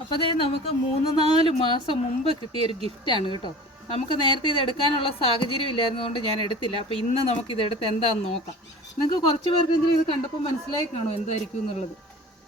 അപ്പോൾ അതേ നമുക്ക് മൂന്ന് നാല് മാസം മുമ്പ് കിട്ടിയ ഒരു ഗിഫ്റ്റാണ് കേട്ടോ. നമുക്ക് നേരത്തെ ഇത് എടുക്കാനുള്ള സാഹചര്യം ഇല്ലായിരുന്നതുകൊണ്ട് ഞാൻ എടുത്തില്ല. അപ്പോൾ ഇന്ന് നമുക്ക് ഇത് എടുത്ത് എന്താണെന്ന് നോക്കാം. നിങ്ങൾക്ക് കുറച്ച് പേർക്കെങ്കിലും ഇത് കണ്ടപ്പോൾ മനസ്സിലായി കാണും എന്തായിരിക്കും എന്നുള്ളത്.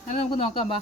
അത് നമുക്ക് നോക്കാം ബാ.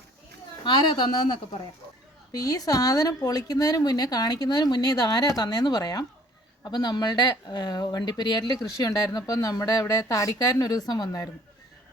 ആരാ തന്നതെന്നൊക്കെ പറയാം. അപ്പോൾ ഈ സാധനം പൊളിക്കുന്നതിന് മുന്നേ കാണിക്കുന്നതിന് മുന്നേ ഇത് ആരാ തന്നതെന്ന് പറയാം. അപ്പം നമ്മളുടെ വണ്ടിപ്പെരിയാറിൽ കൃഷി ഉണ്ടായിരുന്നപ്പോൾ നമ്മുടെ അവിടെ താടിക്കാരൻ ഒരു ദിവസം വന്നായിരുന്നു.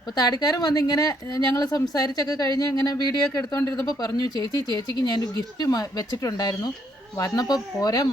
അപ്പോൾ താടിക്കാരൻ വന്ന് ഇങ്ങനെ ഞങ്ങൾ സംസാരിച്ചൊക്കെ കഴിഞ്ഞ് ഇങ്ങനെ വീഡിയോ ഒക്കെ എടുത്തുകൊണ്ടിരുന്നപ്പോൾ പറഞ്ഞു ചേച്ചി ചേച്ചിക്ക് ഞാനൊരു ഗിഫ്റ്റ് വെച്ചിട്ടുണ്ടായിരുന്നു. വന്നപ്പോൾ പോരാൻ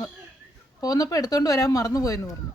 പോന്നപ്പോൾ എടുത്തുകൊണ്ട് വരാൻ മറന്നുപോയെന്ന് പറഞ്ഞു.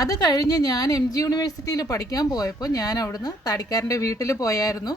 അത് കഴിഞ്ഞ് ഞാൻ എം ജി യൂണിവേഴ്സിറ്റിയിൽ പഠിക്കാൻ പോയപ്പോൾ ഞാൻ അവിടുന്ന് താടിക്കാരന്റെ വീട്ടിൽ പോയായിരുന്നു.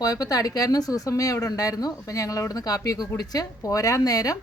പോയപ്പോൾ താടിക്കാരനും സൂസമ്മയും അവിടെ ഉണ്ടായിരുന്നു. അപ്പോൾ ഞങ്ങൾ അവിടുന്ന് കാപ്പിയൊക്കെ കുടിച്ച് പോരാൻ നേരം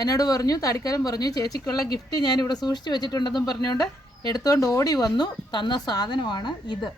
എന്നോട് പറഞ്ഞു താടിക്കാരൻ പറഞ്ഞു ചേച്ചിക്കുള്ള ഗിഫ്റ്റ് ഞാൻ ഇവിടെ സൂക്ഷിച്ചു വെച്ചിട്ടുണ്ടെന്നും പറഞ്ഞുകൊണ്ട് എടുത്തുകൊണ്ട് ഓടി വന്നു. തന്ന സാധനമാണ് ഇത്.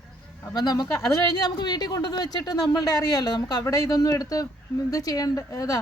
അപ്പം നമുക്ക് അത് കഴിഞ്ഞ് നമുക്ക് വീട്ടിൽ കൊണ്ടുവന്ന് വെച്ചിട്ട് നമ്മളുടെ അറിയാമല്ലോ നമുക്ക് അവിടെ ഇതൊന്നും എടുത്ത് ഇത് ചെയ്യേണ്ട ഇതാ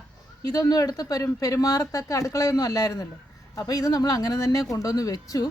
ഇതൊന്നും എടുത്ത് പെരു പെരുമാറത്തക്ക അടുക്കളയൊന്നും അല്ലായിരുന്നല്ലോ. അപ്പോൾ ഇത് നമ്മൾ അങ്ങനെ തന്നെ കൊണ്ടുവന്ന് വെച്ചു.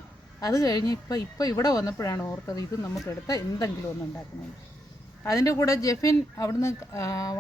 അത് കഴിഞ്ഞ് ഇപ്പോൾ ഇപ്പോൾ ഇവിടെ വന്നപ്പോഴാണ് ഓർത്തത് ഇത് നമുക്ക് എടുത്ത എന്തെങ്കിലും ഒന്ന് ഉണ്ടാക്കുന്നത് അതിന്റെ കൂടെ ജെഫിൻ അവിടുന്ന്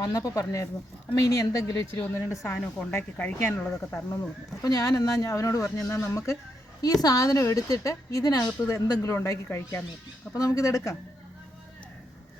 വന്നപ്പോൾ പറഞ്ഞായിരുന്നു അമ്മ ഇനി എന്തെങ്കിലും ഇച്ചിരി ഒന്ന് രണ്ട് സാധനമൊക്കെ ഉണ്ടാക്കി കഴിക്കാനുള്ളതൊക്കെ തരണമെന്ന് പറഞ്ഞു. അപ്പോൾ ഞാൻ എന്നാൽ അവനോട് പറഞ്ഞു എന്നാൽ നമുക്ക് ഈ സാധനം എടുത്തിട്ട് ഇതിനകത്ത് എന്തെങ്കിലും ഉണ്ടാക്കി കഴിക്കാമെന്ന് പറഞ്ഞു. അപ്പോൾ നമുക്കിത് എടുക്കാം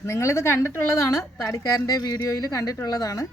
നിങ്ങളിത് കണ്ടിട്ടുള്ളതാണ് താടിക്കാരന്റെ വീഡിയോയിൽ കണ്ടിട്ടുള്ളതാണ്.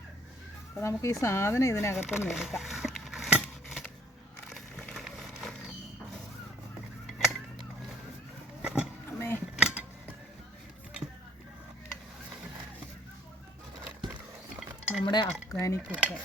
അപ്പോൾ നമുക്ക് ഈ സാധനം ഇതിനകത്തുനിന്ന് എടുക്കാം. നമ്മുടെ അഫ്ഗാനി കുക്കർ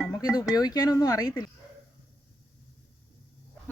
നമുക്കിത് ഉപയോഗിക്കാനൊന്നും അറിയത്തില്ല.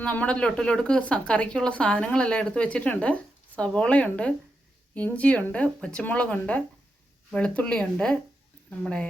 നമ്മുടെ ലൊട്ടിലൊടുക്ക് കറിക്കുള്ള സാധനങ്ങളെല്ലാം എടുത്ത് വെച്ചിട്ടുണ്ട്. സവോളയുണ്ട് ഇഞ്ചിയുണ്ട് പച്ചമുളകുണ്ട് വെളുത്തുള്ളിയുണ്ട് നമ്മുടെ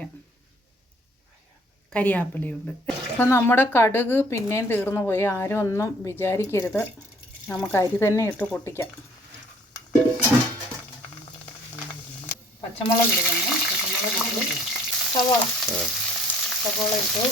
കരിയാപ്പിലയുണ്ട്. അപ്പം നമ്മുടെ കടുക് പിന്നെയും തീർന്നു പോയി. ആരും ഒന്നും വിചാരിക്കരുത്. നമുക്ക് അരി തന്നെ ഇട്ട് പൊട്ടിക്കാം. പച്ചമുളക് പച്ചമുളക് സവോള സവോള ഇട്ടു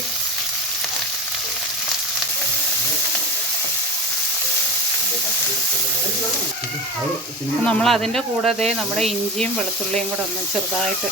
നമ്മൾ അതിന്റെ കൂടെ ദേ നമ്മുടെ ഇഞ്ചിയും വെളുത്തുള്ളിയും കൂടെ ഒന്ന് ചെറുതായിട്ട്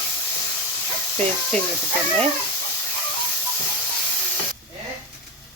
പേസ്റ്റ് ചെയ്തിട്ടുണ്ട്.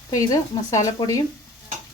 അപ്പോൾ ഇത് മസാലപ്പൊടിയും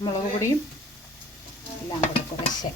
മുളക് പൊടിയും എല്ലാം കൂടെ കുറച്ച്.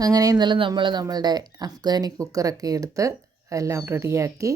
അങ്ങനെ ഇന്നലെ നമ്മൾ നമ്മളുടെ അഫ്ഗാനി കുക്കറൊക്കെ എടുത്ത് എല്ലാം റെഡിയാക്കി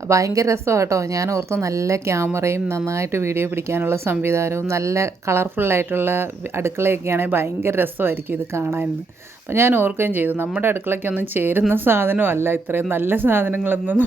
ഭയങ്കര രസമാണ് കേട്ടോ ഞാൻ ഓർത്ത് നല്ല ക്യാമറയും നന്നായിട്ട് വീഡിയോ പിടിക്കാനുള്ള സംവിധാനവും നല്ല കളർഫുള്ളായിട്ടുള്ള അടുക്കളയൊക്കെയാണെങ്കിൽ ഭയങ്കര രസമായിരിക്കും ഇത് കാണാനെന്ന്. അപ്പോൾ ഞാൻ ഓർക്കുകയും ചെയ്തു നമ്മുടെ അടുക്കളയ്ക്കൊന്നും ചേരുന്ന സാധനമല്ല ഇത്രയും നല്ല സാധനങ്ങളൊന്നും.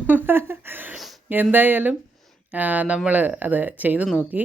എന്തായാലും നമ്മൾ അത് ചെയ്തു നോക്കി.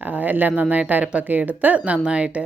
എല്ലാം നന്നായിട്ട് അരപ്പൊക്കെ എടുത്ത് നന്നായിട്ട്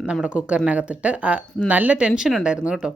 നമ്മുടെ കുക്കറിനകത്തിട്ട് നല്ല ടെൻഷൻ ഉണ്ടായിരുന്നു കേട്ടോ.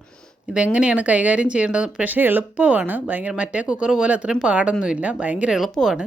ഇതെങ്ങനെയാണ് കൈകാര്യം ചെയ്യേണ്ടത്? പക്ഷേ എളുപ്പമാണ്. ഭയങ്കര മറ്റേ കുക്കർ പോലെ അത്രയും പാടൊന്നുമില്ല. ഭയങ്കര എളുപ്പമാണ്.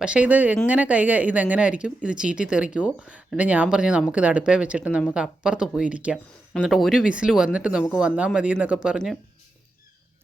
പക്ഷേ ഇത് എങ്ങനെ കൈകാ ഇതെങ്ങനെ ആയിരിക്കും? ഇത് ചീറ്റി തെറിക്കുമോ എന്നിട്ട് ഞാൻ പറഞ്ഞു നമുക്കിത് അടുപ്പേ വെച്ചിട്ട് നമുക്ക് അപ്പുറത്ത് പോയിരിക്കാം. എന്നിട്ട് ഒരു വിസിൽ വന്നിട്ട് നമുക്ക് വന്നാൽ മതി എന്നൊക്കെ പറഞ്ഞ്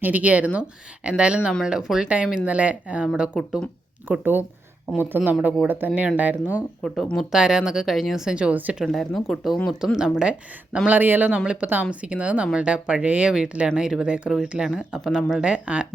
ഇരിക്കുകയായിരുന്നു. എന്തായാലും നമ്മളുടെ ഫുൾ ടൈം ഇന്നലെ നമ്മുടെ കുട്ടും കുട്ടുവും മുത്തും നമ്മുടെ കൂടെ തന്നെ ഉണ്ടായിരുന്നു. കുട്ടു മുത്താരാന്നൊക്കെ കഴിഞ്ഞ ദിവസം ചോദിച്ചിട്ടുണ്ടായിരുന്നു. കുട്ടുവും മുത്തും നമ്മുടെ നമ്മളറിയാലോ നമ്മളിപ്പോൾ താമസിക്കുന്നത് നമ്മളുടെ പഴയ വീട്ടിലാണ് ഇരുപത് ഏക്കർ വീട്ടിലാണ്. അപ്പോൾ നമ്മളുടെ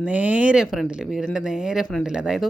നേരെ ഫ്രണ്ടിൽ വീടിന്റെ നേരെ ഫ്രണ്ടിൽ അതായത്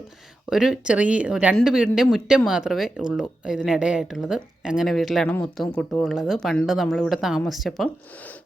ഒരു ചെറിയ രണ്ട് വീടിന്റെ മുറ്റം മാത്രമേ ഉള്ളൂ ഇതിനിടയായിട്ടുള്ളത്. അങ്ങനെ വീട്ടിലാണ് മുത്തും കുട്ടുവും ഉള്ളത്. പണ്ട് നമ്മളിവിടെ താമസിച്ചപ്പം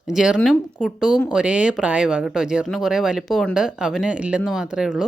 ജെറിനും കുട്ടുവും ഒരേ പ്രായമാണ് കേട്ടോ. ജെറിന് കുറേ വലിപ്പമുണ്ട് അവന് ഇല്ലെന്ന് മാത്രമേ ഉള്ളൂ.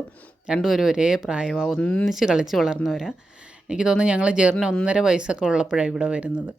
രണ്ടുപേരും ഒരേ പ്രായമാണ് ഒന്നിച്ച് കളിച്ച് വളർന്നവരാ. എനിക്ക് തോന്നുന്നു ഞങ്ങൾ ജെറിന് ഒന്നര വയസ്സൊക്കെ ഉള്ളപ്പോഴാണ് ഇവിടെ വരുന്നത്.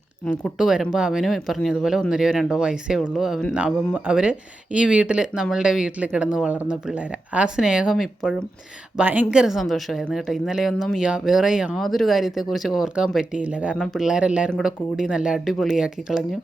കുട്ടു വരുമ്പോൾ അവനും പറഞ്ഞതുപോലെ ഒന്നരയോ രണ്ടോ വയസ്സേ ഉള്ളൂ. അവൻ അവൻ അവർ ഈ വീട്ടിൽ നമ്മളുടെ വീട്ടിൽ കിടന്ന് വളർന്ന പിള്ളേരാണ് ആ സ്നേഹം ഇപ്പോഴും ഭയങ്കര സന്തോഷമായിരുന്നു കേട്ടോ. ഇന്നലെയൊന്നും യാ വേറെ യാതൊരു കാര്യത്തെക്കുറിച്ച് ഓർക്കാൻ പറ്റിയില്ല. കാരണം പിള്ളേരെല്ലാവരും കൂടെ കൂടി നല്ല അടിപൊളിയാക്കി കളഞ്ഞു.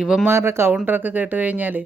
ഇവന്മാരുടെ കൗണ്ടറൊക്കെ കേട്ട് കഴിഞ്ഞാൽ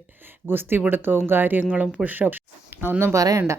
ഗുസ്തി പിടുത്തവും കാര്യങ്ങളും പുഷപ്പ് ഒന്നും പറയണ്ട.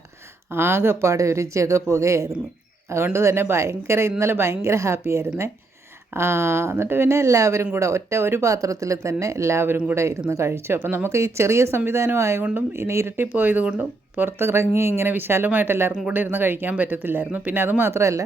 ആകെപ്പാടെ ഒരു ജഗ പുകയായിരുന്നു അതുകൊണ്ട് തന്നെ ഭയങ്കര ഇന്നലെ ഭയങ്കര ഹാപ്പി ആയിരുന്നേ. എന്നിട്ട് പിന്നെ എല്ലാവരും കൂടെ ഒറ്റ ഒരു പാത്രത്തിൽ തന്നെ എല്ലാവരും കൂടെ ഇരുന്ന് കഴിച്ചു. അപ്പം നമുക്ക് ഈ ചെറിയ സംവിധാനം ആയതുകൊണ്ടും ഇനി ഇരുട്ടിപ്പോയത് കൊണ്ടും പുറത്തിറങ്ങി ഇങ്ങനെ വിശാലമായിട്ട് എല്ലാവർക്കും കൂടെ ഇരുന്ന് കഴിക്കാൻ പറ്റത്തില്ലായിരുന്നു. പിന്നെ അത് മാത്രമല്ല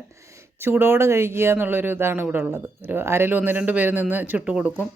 ചൂടോടെ കഴിക്കുക എന്നുള്ളൊരു ഇതാണ് ഇവിടെ ഉള്ളത്. ഒരു ആരെങ്കിലും ഒന്ന് രണ്ട് പേര് നിന്ന് ചുട്ടു കൊടുക്കും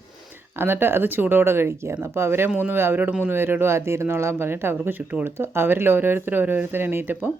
എന്നിട്ട് അത് ചൂടോടെ കഴിക്കുകയാണ്. അപ്പോൾ അവരെ മൂന്ന് അവരോട് മൂന്ന് പേരോടും ആദ്യം ഇരുന്നോളാൻ പറഞ്ഞിട്ട് അവർക്ക് ചുട്ടു കൊടുത്തു അവരിൽ ഓരോരുത്തർ ഓരോരുത്തർ എണീറ്റപ്പോൾ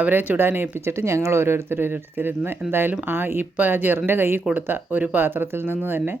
അവരെ ചുടാൻ ഏൽപ്പിച്ചിട്ട് ഞങ്ങൾ ഓരോരുത്തർ ഇരുന്ന് എന്തായാലും ആ ഇപ്പം ആ ജെറിന്റെ കയ്യിൽ കൊടുത്ത ഒരു പാത്രത്തിൽ നിന്ന് തന്നെ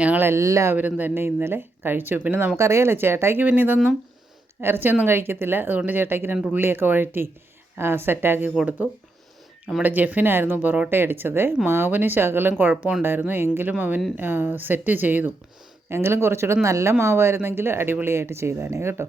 ഞങ്ങളെല്ലാവരും തന്നെ ഇന്നലെ കഴിച്ചു. പിന്നെ നമുക്കറിയാലോ ചേട്ടായിക്ക് പിന്നെ ഇതൊന്നും ഇറച്ചിയൊന്നും കഴിക്കത്തില്ല. അതുകൊണ്ട് ചേട്ടായിക്ക് രണ്ട് ഉള്ളിയൊക്കെ വഴറ്റി സെറ്റാക്കി കൊടുത്തു. നമ്മുടെ ജെഫിനായിരുന്നു പൊറോട്ട അടിച്ചത്. മാവിന് ശകലം കുഴപ്പമുണ്ടായിരുന്നു. എങ്കിലും അവൻ സെറ്റ് ചെയ്തു. എങ്കിലും കുറച്ചുകൂടെ നല്ല മാവായിരുന്നെങ്കിൽ അടിപൊളിയായിട്ട് ചെയ്താനേ കേട്ടോ.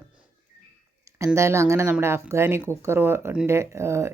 എന്തായാലും അങ്ങനെ നമ്മുടെ അഫ്ഗാനി കുക്കറിന്റെ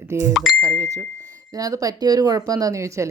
ഇത് കറി വെച്ചു. ഇതിനകത്ത് പറ്റിയ ഒരു കുഴപ്പം എന്താണെന്ന് ചോദിച്ചാൽ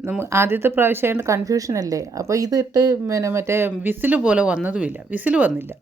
നമ്മൾ ആദ്യത്തെ പ്രാവശ്യമായിട്ട് കൺഫ്യൂഷൻ അല്ലേ? അപ്പോൾ ഇതിട്ട് പിന്നെ മറ്റേ വിസിൽ പോലെ വന്നതുമില്ല. വിസിൽ വന്നില്ല.